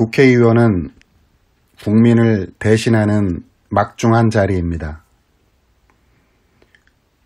국회의원은 국민을 대신하는 막중한 자리입니다.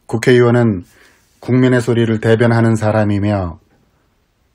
국회의원은 국민의 소리를 대변하는 사람이며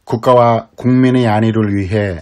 국가와 국민의 안위를 위해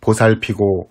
보살피고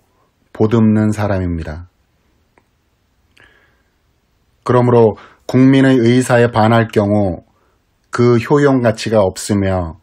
보듬는 사람입니다. 그러므로 국민의 의사에 반할 경우 그 효용 가치가 없으며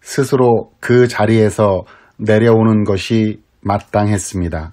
스스로 그 자리에서 내려오는 것이 마땅했습니다.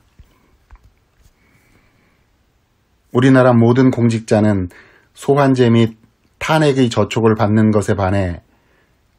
우리나라 모든 공직자는 소환제 및 탄핵의 저촉을 받는 것에 반해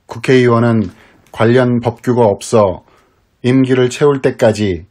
국회의원은 관련 법규가 없어 임기를 채울 때까지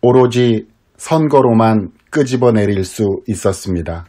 오로지 선거로만 끄집어내릴 수 있었습니다.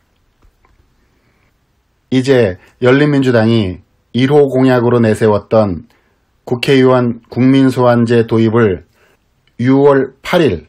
이제 열린민주당이 1호 공약으로 내세웠던 국회의원 국민소환제 도입을 6월 8일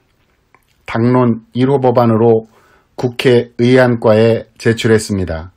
당론 1호 법안으로 국회 의안과에 제출했습니다.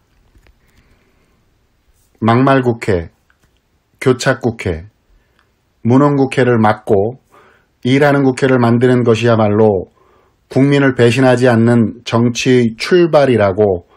막말 국회, 교착 국회, 문원국회를 막고 일하는 국회를 만드는 것이야말로 국민을 배신하지 않는 정치의 출발이라고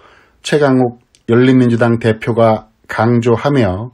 최강욱 열린민주당 대표가 강조하며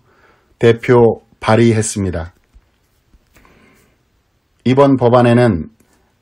대표 발의했습니다. 이번 법안에는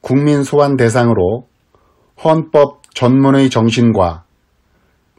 국민 소환 대상으로 헌법 전문의 정신과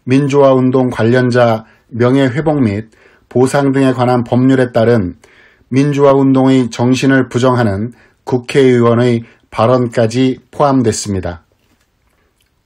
민주화 운동 관련자 명예회복 및 보상 등에 관한 법률에 따른 민주화 운동의 정신을 부정하는 국회의원의 발언까지 포함됐습니다.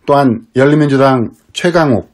또한 열린민주당 최강욱,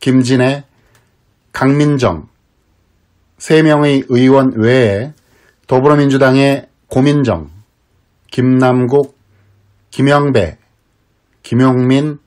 김진애, 강민정, 3명의 의원 외에 더불어민주당의 고민정, 김남국, 김영배, 김용민,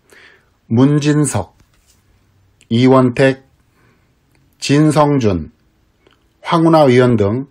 문진석, 이원택, 진성준, 황운하 의원 등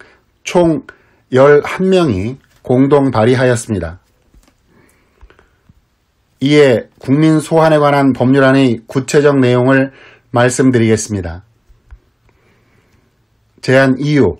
총 11명이 공동 발의하였습니다. 이에 국민 소환에 관한 법률안의 구체적 내용을 말씀드리겠습니다. 제안 이유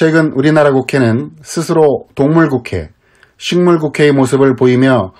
최근 우리나라 국회는 스스로 동물국회, 식물국회의 모습을 보이며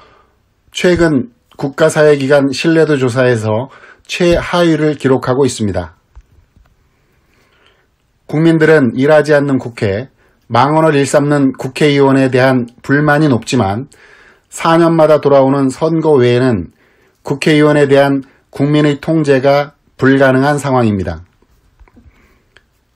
최근 국가사회기관 신뢰도 조사에서 최하위를 기록하고 있습니다. 국민들은 일하지 않는 국회, 망언을 일삼는 국회의원에 대한 불만이 높지만 4년마다 돌아오는 선거 외에는 국회의원에 대한 국민의 통제가 불가능한 상황입니다.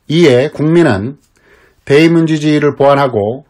이에 국민은 대의민주주의를 보완하고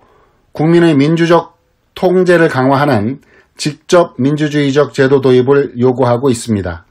국민의 민주적 통제를 강화하는 직접 민주주의적 제도 도입을 요구하고 있습니다.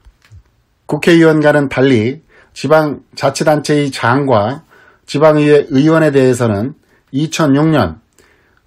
국회의원과는 달리 지방자치단체의 장과 지방의회 의원에 대해서는 2006년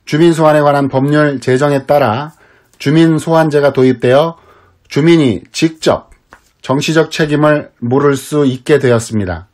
주민소환에 관한 법률 제정에 따라 주민소환제가 도입되어 주민이 직접 정치적 책임을 물을 수 있게 되었습니다.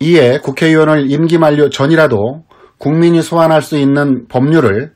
이에 국회의원을 임기 만료 전이라도 국민이 소환할 수 있는 법률을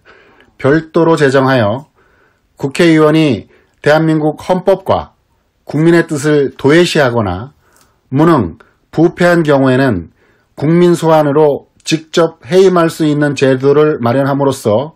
별도로 제정하여 국회의원이 대한민국 헌법과 국민의 뜻을 도외시하거나 무능, 부패한 경우에는 국민 소환으로 직접 해임할 수 있는 제도를 마련함으로써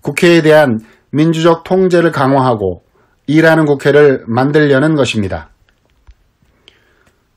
국회에 대한 민주적 통제를 강화하고 일하는 국회를 만들려는 것입니다.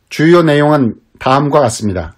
주요 내용은 다음과 같습니다.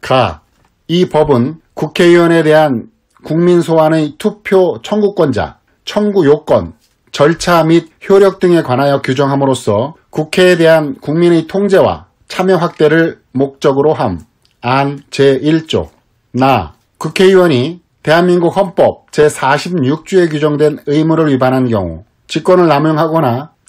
가. 이 법은 국회의원에 대한 국민 소환의 투표 청구권자, 청구 요건, 절차 및 효력 등에 관하여 규정함으로써 국회에 대한 국민의 통제와 참여 확대를 목적으로 함. 안 제1조. 나. 국회의원이 대한민국 헌법 제46조에 규정된 의무를 위반한 경우, 직권을 남용하거나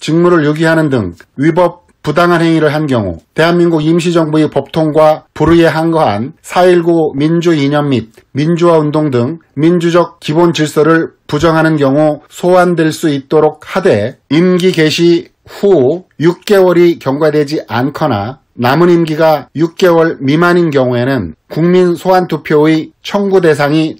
직무를 유기하는 등 위법 부당한 행위를 한 경우 대한민국 임시정부의 법통과 불의에 항거한 4.19 민주이념 및 민주화운동 등 민주적 기본 질서를 부정하는 경우 소환될 수 있도록 하되 임기 개시 후 6개월이 경과되지 않거나 남은 임기가 6개월 미만인 경우에는 국민 소환 투표의 청구 대상이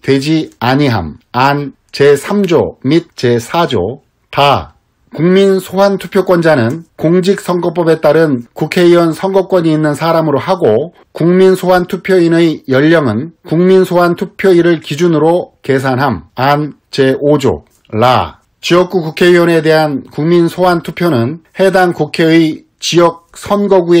되지 아니함 안 제3조 및 제4조 다 국민 소환 투표권자는 공직선거법에 따른 국회의원 선거권이 있는 사람으로 하고 국민 소환 투표인의 연령은 국민 소환 투표일을 기준으로 계산함. 안 제5조 라 지역구 국회의원에 대한 국민 소환 투표는 해당 국회의 지역 선거구에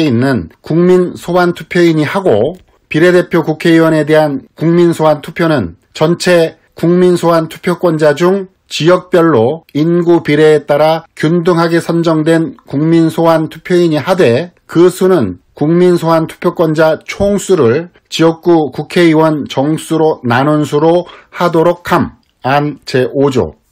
있는 국민 소환 투표인이 하고 비례대표 국회의원에 대한 국민 소환 투표는 전체 국민 소환 투표권자 중 지역별로 인구 비례에 따라 균등하게 선정된 국민 소환 투표인이 하되 그 수는 국민 소환 투표권자 총수를 지역구 국회의원 정수로 나눈 수로 하도록 함. 안 제5조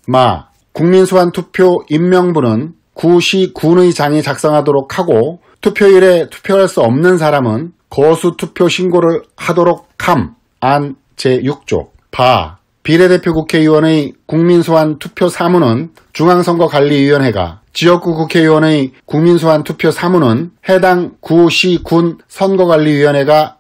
마 국민 소환 투표 임명부는 구시 군의 장이 작성하도록 하고 투표일에 투표할 수 없는 사람은 거수 투표 신고를 하도록 함. 안 제6조 바 비례대표 국회의원의 국민소환 투표 사무는 중앙선거관리위원회가 지역구 국회의원의 국민소환 투표 사무는 해당 구 시 군 선거관리위원회가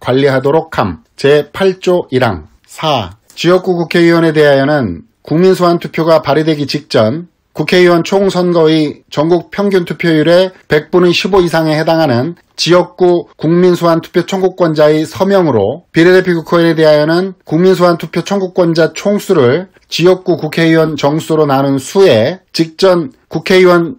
관리하도록 함. 제8조 1항 4. 지역구 국회의원에 대하여는 국민소환 투표가 발의되기 직전 국회의원 총선거의 전국 평균 투표율의 100분의 15 이상에 해당하는 지역구 국민소환 투표 청구권자의 서명으로 비례대표 국회의원에 대하여는 국민소환 투표 청구권자 총수를 지역구 국회의원 정수로 나눈 수에 직전 국회의원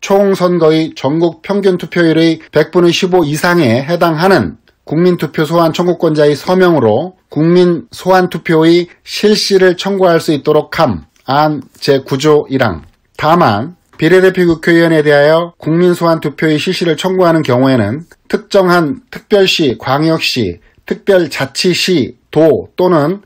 총선거의 전국 평균 투표율의 100분의 15 이상에 해당하는 국민투표 소환 청구권자의 서명으로 국민 소환 투표의 실시를 청구할 수 있도록 함. 안 제9조 1항 다만 비례대표 국회의원에 대하여 국민소환 투표의 실시를 청구하는 경우에는 특정한 특별시, 광역시, 특별자치시, 도 또는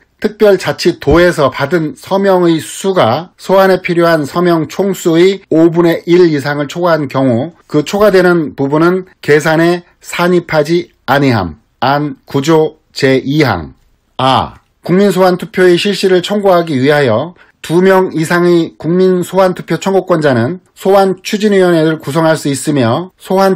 특별자치도에서 받은 서명의 수가 소환에 필요한 서명 총수의 5분의 1 이상을 초과한 경우 그 초과되는 부분은 계산에 산입하지 아니함. 안 9조 제2항 아. 국민소환 투표의 실시를 청구하기 위하여 두 명 이상의 국민 소환 투표 청구권자는 소환 추진위원회를 구성할 수 있으며 소환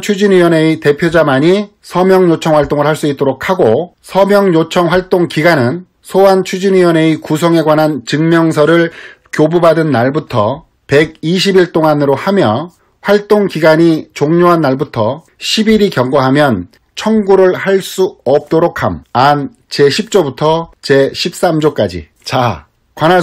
추진위원회의 대표자만이 서명 요청 활동을 할 수 있도록 하고 서명 요청 활동 기간은 소환 추진위원회의 구성에 관한 증명서를 교부받은 날부터 120일 동안으로 하며 활동 기간이 종료한 날부터 10일이 경과하면 청구를 할 수 없도록 함. 안 제10조부터 제13조까지. 자, 관할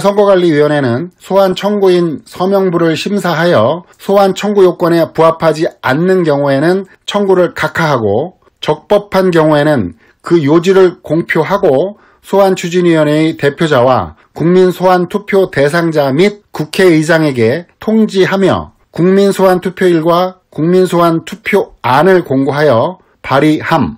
선거관리위원회는 소환 청구인 서명부를 심사하여 소환 청구 요건에 부합하지 않는 경우에는 청구를 각하하고 적법한 경우에는 그 요지를 공표하고 소환 추진위원회의 대표자와 국민 소환 투표 대상자 및 국회의장에게 통지하며 국민 소환 투표일과 국민 소환 투표안을 공고하여 발의함.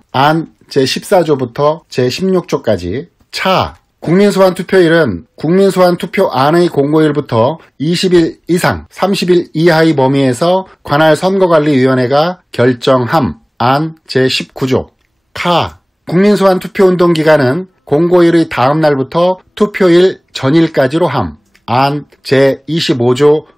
안 제14조부터 제16조까지 차 국민소환 투표일은 국민소환 투표안의 공고일부터 20일 이상 30일 이하의 범위에서 관할 선거관리위원회가 결정함. 안 제19조. 카. 국민소환 투표운동 기간은 공고일의 다음 날부터 투표일 전일까지로 함. 안 제25조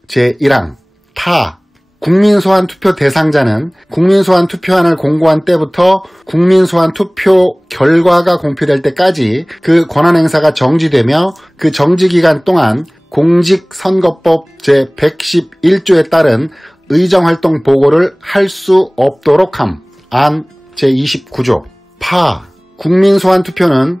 제1항. 타. 국민소환 투표 대상자는 국민소환 투표안을 공고한 때부터 국민소환 투표 결과가 공표될 때까지 그 권한 행사가 정지되며 그 정지 기간 동안 공직선거법 제111조에 따른 의정활동 보고를 할 수 없도록 함. 안 제29조. 파. 국민소환 투표는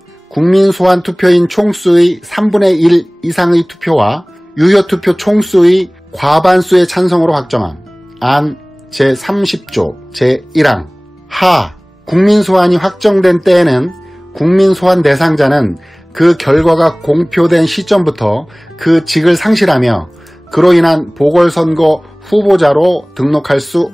국민소환 투표인 총수의 3분의 1 이상의 투표와 유효 투표 총수의 과반수의 찬성으로 확정함. 안 제30조 제1항 하 국민소환이 확정된 때에는 국민소환 대상자는 그 결과가 공표된 시점부터 그 직을 상실하며 그로 인한 보궐선거 후보자로 등록할 수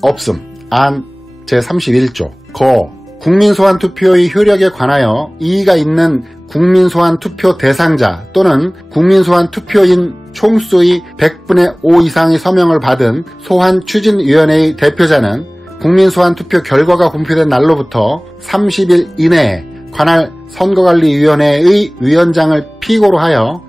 없음. 안 제31조 거 국민소환 투표의 효력에 관하여 이의가 있는 국민소환 투표 대상자 또는 국민소환 투표인 총수의 100분의 5 이상의 서명을 받은 소환 추진위원회의 대표자는 국민소환 투표 결과가 공표된 날로부터 30일 이내에 관할 선거관리위원회의 위원장을 피고로 하여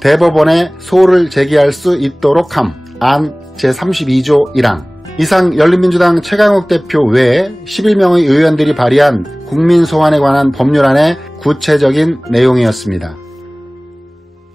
대법원에 소를 제기할 수 있도록 함. 안 제32조 1항 이상 열린민주당 최강욱 대표 외에 11명의 의원들이 발의한 국민소환에 관한 법률안의 구체적인 내용이었습니다.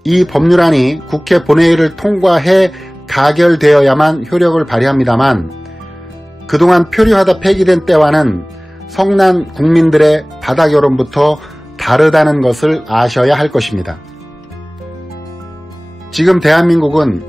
이 법률안이 국회 본회의를 통과해 가결되어야만 효력을 발휘합니다만 그동안 표류하다 폐기된 때와는 성난 국민들의 바다 결혼부터 다르다는 것을 아셔야 할 것입니다. 지금 대한민국은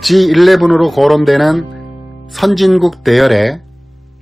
G11으로 거론되는 선진국 대열에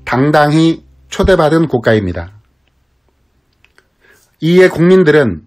당당히 초대받은 국가입니다. 이에 국민들은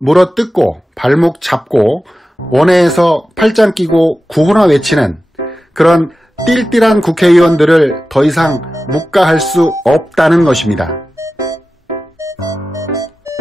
물어 뜯고 발목 잡고 원회에서 팔짱 끼고 구호나 외치는 그런 띨띨한 국회의원들을 더 이상 묵과할 수 없다는 것입니다.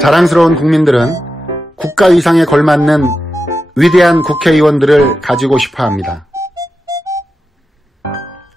자랑스러운 국민들은 국가 위상에 걸맞는 위대한 국회의원들을 가지고 싶어 합니다.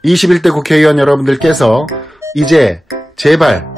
21대 국회의원 여러분들께서 이제 제발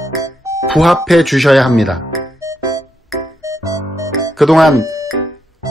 부합해 주셔야 합니다. 그동안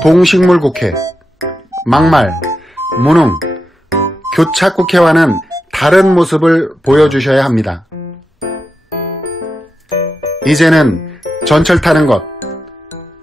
동식물 국회, 막말, 무능, 교착 국회와는 다른 모습을 보여주셔야 합니다. 이제는 전철 타는 것,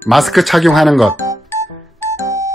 마스크 착용하는 것,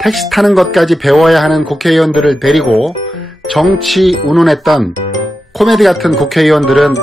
택시 타는 것까지 배워야 하는 국회의원들을 데리고 정치 운운했던 코미디 같은 국회의원들은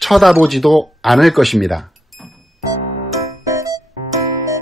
쳐다보지도 않을 것입니다.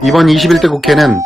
이번 21대 국회는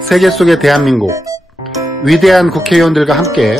세계 속의 대한민국, 위대한 국회의원들과 함께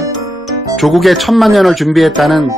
조국의 천만 년을 준비했다는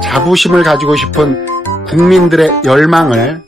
자부심을 가지고 싶은 국민들의 열망을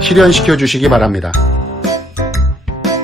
실현시켜 주시기 바랍니다.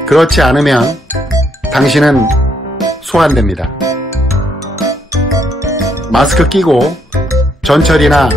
그렇지 않으면 당신은 소환됩니다. 마스크 끼고 전철이나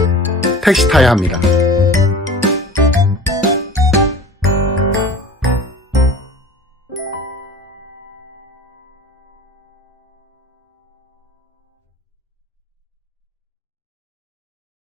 택시 타야 합니다.